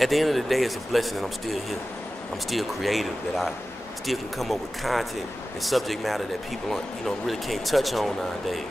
at the end of the day, it's a blessing that I'm still here. I'm still creative, that I still can come up with content and subject matter that people, you know, really can't touch on nowadays.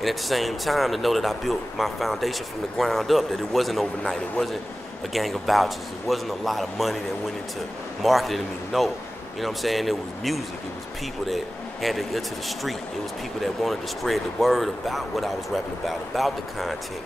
And at the same time, to know that I built my foundation from the ground up, that it wasn't overnight, it wasn't a gang of vouchers, it wasn't a lot of money that went into marketing me. No, you know what I'm saying? It was music. It was people that had to get to the street. It was people that wanted to spread the word about what I was rapping about, about the content.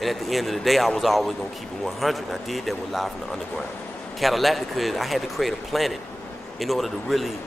And at the end of the day, I was always gonna keep it 100. And I did that with Live from the Underground. Because I had to create a planet in order to really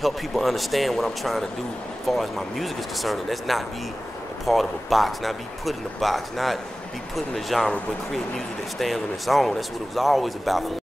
help people understand what I'm trying to do as far as my music is concerned. And that's not be a part of a box, not be put in a box, not be put in a genre, but create music that stands on its own. That's what it was always about for me.